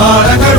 ಸುಧಾರಕರು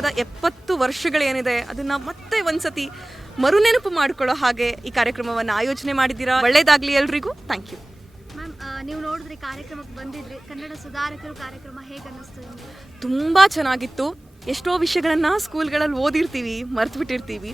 ಕರ್ನಾಟಕದ ಎಪ್ಪತ್ತು ವರ್ಷಗಳೇನಿದೆ ಅದನ್ನ ಮತ್ತೆ ಒಂದ್ಸತಿ ಮರುನೆನಪು ಮಾಡಿಕೊಳ್ಳೋ ಹಾಗೆ ಈ ಕಾರ್ಯಕ್ರಮವನ್ನು ಆಯೋಜನೆ ಮಾಡಿದ್ದೀರಾ? ಒಳ್ಳೇದಾಗಲಿ ಎಲ್ರಿಗೂ. ಥ್ಯಾಂಕ್ ಯು ಮ್ಯಾಮ್ ನೀವು ನೋಡಿದ್ರಿ ಕಾರ್ಯಕ್ರಮಕ್ಕೆ ಬಂದಿದ್ರಿ. ಕನ್ನಡ ಸುಧಾರಕರು ಕಾರ್ಯಕ್ರಮ ಹೇಗೆ ಅನ್ನಿಸ್ತು ತುಂಬ ಚೆನ್ನಾಗಿತ್ತು. ಎಷ್ಟೋ ವಿಷಯಗಳನ್ನು ಸ್ಕೂಲ್ಗಳಲ್ಲಿ ಓದಿರ್ತೀವಿ ಮರ್ತು ಬಿಟ್ಟಿರ್ತೀವಿ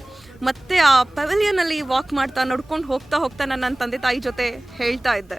ಮತ್ತೆ ಆ ಪೆವಿಲಿಯನಲ್ಲಿ ವಾಕ್ ಮಾಡ್ತಾ ನಡ್ಕೊಂಡು ಹೋಗ್ತಾ ಹೋಗ್ತಾ ನಾನು ನನ್ನ ತಂದೆ ತಾಯಿ ಜೊತೆ ಹೇಳ್ತಾ ಇದ್ದೆ.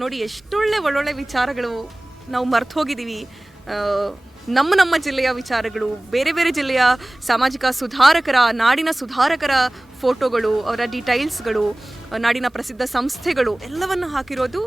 ನೋಡಿ ಎಷ್ಟೊಳ್ಳೆ ಒಳ್ಳೊಳ್ಳೆ ವಿಚಾರಗಳು ನಾವು ಮರ್ತು ಹೋಗಿದ್ದೀವಿ ನಮ್ಮ ನಮ್ಮ ಜಿಲ್ಲೆಯ ವಿಚಾರಗಳು, ಬೇರೆ ಬೇರೆ ಜಿಲ್ಲೆಯ ಸಾಮಾಜಿಕ ಸುಧಾರಕರ, ನಾಡಿನ ಸುಧಾರಕರ ಫೋಟೋಗಳು, ಅವರ ಡೀಟೈಲ್ಸ್ಗಳು, ನಾಡಿನ ಪ್ರಸಿದ್ಧ ಸಂಸ್ಥೆಗಳು, ಎಲ್ಲವನ್ನು ಹಾಕಿರೋದು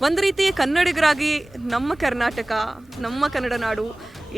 ಒಂದು ರೀತಿಯ ಕನ್ನಡಿಗರಾಗಿ ನಮ್ಮ ಕರ್ನಾಟಕ, ನಮ್ಮ ಕನ್ನಡ ನಾಡು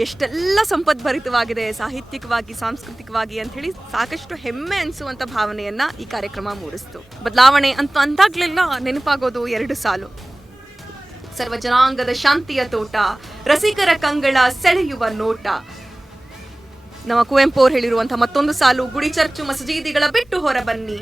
ಎಷ್ಟೆಲ್ಲ ಸಂಪದ್ಭರಿತವಾಗಿದೆ ಸಾಹಿತ್ಯಿಕವಾಗಿ, ಸಾಂಸ್ಕೃತಿಕವಾಗಿ ಅಂಥೇಳಿ ಸಾಕಷ್ಟು ಹೆಮ್ಮೆ ಅನಿಸುವಂಥ ಭಾವನೆಯನ್ನು ಈ ಕಾರ್ಯಕ್ರಮ ಮೂಡಿಸ್ತು. ಬದಲಾವಣೆ ಅಂತ ಅಂದಾಗಲೆಲ್ಲ ನೆನಪಾಗೋದು ಎರಡು ಸಾಲು. ಸರ್ವ ಜನಾಂಗದ ಶಾಂತಿಯ ತೋಟ, ರಸಿಕರ ಕಂಗಳ ಸೆಳೆಯುವ ನೋಟ. ನಮ್ಮ ಕುವೆಂಪು ಅವರು ಹೇಳಿರುವಂತಹ ಮತ್ತೊಂದು ಸಾಲು ಗುಡಿ ಚರ್ಚು ಮಸಜೀದಿಗಳ ಬಿಟ್ಟು ಹೊರ ಬನ್ನಿ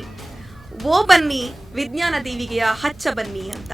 ಓ ಬನ್ನಿ, ವಿಜ್ಞಾನ ದೀವಿಗೆಯ ಹಚ್ಚ ಬನ್ನಿ ಅಂತ.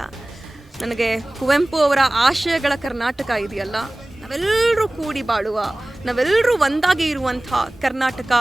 ನನಗೆ ಕುವೆಂಪು ಅವರ ಆಶಯಗಳ ಕರ್ನಾಟಕ ಇದೆಯಲ್ಲ, ನಾವೆಲ್ಲರೂ ಕೂಡಿ ಬಾಳುವ, ನಾವೆಲ್ಲರೂ ಒಂದಾಗಿ ಇರುವಂಥ ಕರ್ನಾಟಕ.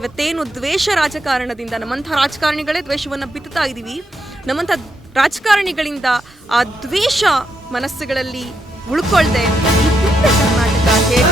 ಇವತ್ತೇನು ದ್ವೇಷ ರಾಜಕಾರಣದಿಂದ ನಮ್ಮಂಥ ರಾಜಕಾರಣಿಗಳೇ ದ್ವೇಷವನ್ನು ಬಿತ್ತುತ್ತಾ ಇದ್ದೀವಿ ನಮ್ಮಂಥ ರಾಜಕಾರಣಿಗಳಿಂದ ಆ ದ್ವೇಷ ಮನಸ್ಸುಗಳಲ್ಲಿ ಉಳ್ಕೊಳ್ದೆ ಕರ್ನಾಟಕ ಶಾಂತಿಯ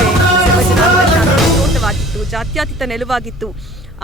ತೋಟವಾಗಿತ್ತು ಜಾತ್ಯತೀತ ನೆಲವಾಗಿತ್ತು,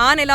ಆ ನೆಲ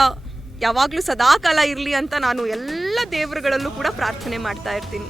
ಯಾವಾಗಲೂ ಸದಾಕಾಲ ಇರಲಿ ಅಂತ ನಾನು ಎಲ್ಲ ದೇವರುಗಳಲ್ಲೂ ಕೂಡ ಪ್ರಾರ್ಥನೆ ಮಾಡ್ತಾ ಇರ್ತೀನಿ.